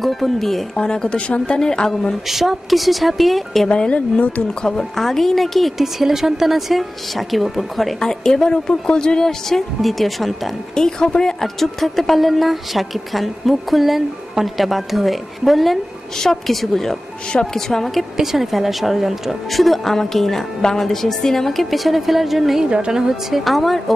গোপন বিয়ে, অনাগত সন্তানের আগমন সব কিছু ছাপিয়ে এবার এলো নতুন খবর। আগেই নাকি একটি ছেলে সন্তান আছে, সাকিব অপুর ঘরে। আর এবার অপুর কোলজুড়ে আসছে দ্বিতীয় সন্তান। এই খবরে আর চুপ থাকতে পারলেন না সাকিব খান। মুখ খুললেন অনেকটা বাধ্য হয়ে। বললেন সবকিছু গুজব সব কিছু আমাকে পেছনে ফেলার ষড়যন্ত্র। শুধু আমাকেই না, বাংলাদেশের সিনেমাকে পেছনে ফেলার জন্যই রটানো হচ্ছে আমার ও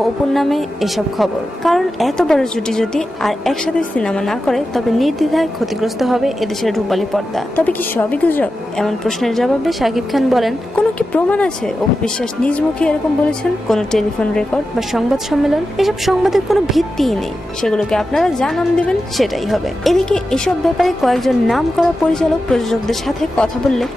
অপুর নামে এসব খবর। কারণ এত বড় জুটি যদি আর একসাথে সিনেমা না করে, তবে নির্দ্বিধায় ক্ষতিগ্রস্ত হবে এদেশের রূপালী পর্দা। তবে কি সবই গুজব? এমন প্রশ্নের জবাবে শাকিব খান বলেন, কোনো কি প্রমাণ আছে? অপু বিশ্বাস নিজ মুখে এরকম বলেছেন? কোনো টেলিফোন রেকর্ড বা সংবাদ সম্মেলন? এসব সংবাদের কোনো ভিত্তিই নেই। সেগুলোকে আপনারা যা নাম দেবেন সেটাই হবে। এদিকে এসব ব্যাপারে কয়েকজন নাম করা পরিচালক প্রযোজকদের সাথে কথা বললে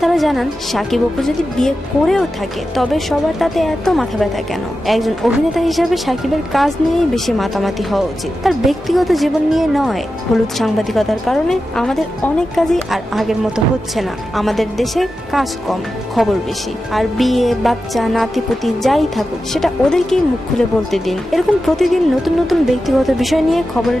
তারা জানান, সাকিব অপু যদি বিয়ে করেও থাকে, তবে সবার তাতে এত মাথা ব্যথা কেন? একজন অভিনেতা হিসাবে সাকিবের কাজ নিয়েই বেশি মাতামাতি হওয়া উচিত। তার ব্যক্তিগত জীবন নিয়ে নয়। হলুদ সাংবাদিকতার কারণে আমাদের অনেক কাজই আর আগের মতো হচ্ছে না। আমাদের দেশে কাজ কম, খবর বেশি। আর বিয়ে, বাচ্চা, নাতিপুতি যাই থাকুক, সেটা ওদেরকেই মুখ খুলে বলতে দিন। এরকম প্রতিদিন নতুন নতুন ব্যক্তিগত বিষয় নিয়ে খবরের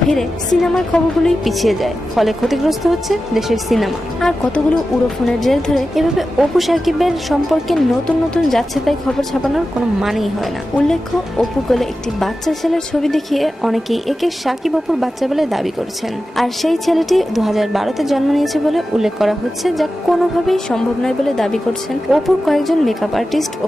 ভিড়ে সিনেমার খবরগুলোই পিছিয়ে যায়। ফলে ক্ষতিগ্রস্ত হচ্ছে দেশের সিনেমা আর কতগুলো উড়ো ফোনের জের ধরে এভাবে অপু সাকিবের সম্পর্কে নতুন নতুন যাচ্ছে তাই খবর ছাপানোর কোনো মানেই হয় না। উল্লেখ্য, অপু কোলে একটি বাচ্চা ছেলের ছবি দেখিয়ে অনেকেই একে সাকিব অপুর বাচ্চা বলে দাবি করছেন। আর সেই ছেলেটি দু হাজার বারোতে জন্ম নিয়েছে বলে উল্লেখ করা হচ্ছে, যা কোনোভাবেই সম্ভব নয় বলে দাবি করছেন অপুর কয়েকজন মেকআপ আর্টিস্ট ও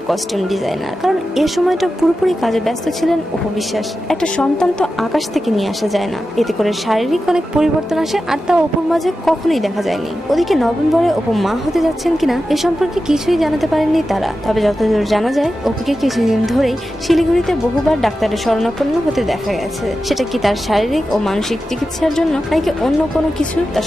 কস্টিউম ডিজাইনার। কারণ এ সময়টা পুরোপুরি কাজে ব্যস্ত ছিলেন অপু বিশ্বাস। একটা সন্তান তো আকাশ থেকে নিয়ে আসা যায় না। এতে করে শারীরিক অনেক পরিবর্তন আসে আর তা অপুর মাঝে কখনোই দেখা যায়নি। ওদিকে নভেম্বরে অপু মা হতে যাচ্ছেন কিনা এ সম্পর্কে কিছুই জানাতে পারেননি তারা। তবে যতদূর জানা যায়, অপুকে কিছুদিন ধরেই শিলিগুড়িতে বহুবার ডাক্তারের শরণাপন্ন হতে দেখা গেছে। সেটা কি তার শারীরিক ও মানসিক চিকিৎসার জন্য নাকি অন্য কোনো কিছু তা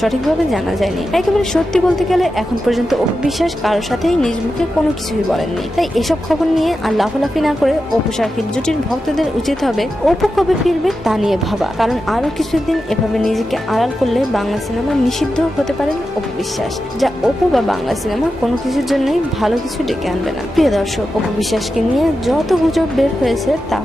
সঠিকভাবে জানা যায়নি। একেবারে সত্যি বলতে গেলে এখন পর্যন্ত অপু বিশ্বাস কারোর সাথেই নিজ মুখে কোনো কিছুই বলেননি। তাই এসব খবর নিয়ে আর লাফালাফি না করে অপু শাকিব জুটির ভক্তদের উচিত হবে অপু কবে ফিরবে তা নিয়ে ভাবা। কারণ আরও কিছুদিন এভাবে নিজেকে আড়াল করলে বাংলা সিনেমা নিষিদ্ধ হতে পারেন অপু বিশ্বাস, যা অপু বা বাংলা সিনেমা কোনো কিছুর জন্যই ভালো কিছু ডেকে আনবে না। প্রিয় দর্শক, অপু বিশ্বাসকে নিয়ে যত গুজব বের হয়েছে তা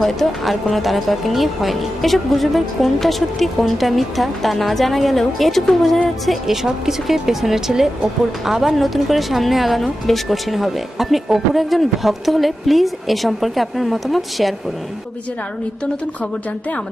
হয়তো আর কোনো তারকাকে নিয়ে হয়নি। এসব গুজবের কোনটা সত্যি, কোনটা মিথ্যা তা না জানা গেলেও এটুকু বোঝা যাচ্ছে এসব কিছুকে পেছনে ঠেলে অপুর আবার নতুন করে সামনে আগানো বেশ কঠিন হবে। আপনি অপুর একজন ভক্ত হলে প্লিজ এ সম্পর্কে আপনার মতামত শেয়ার করুন। ছবিজের আরও নিত্য নতুন খবর জানতে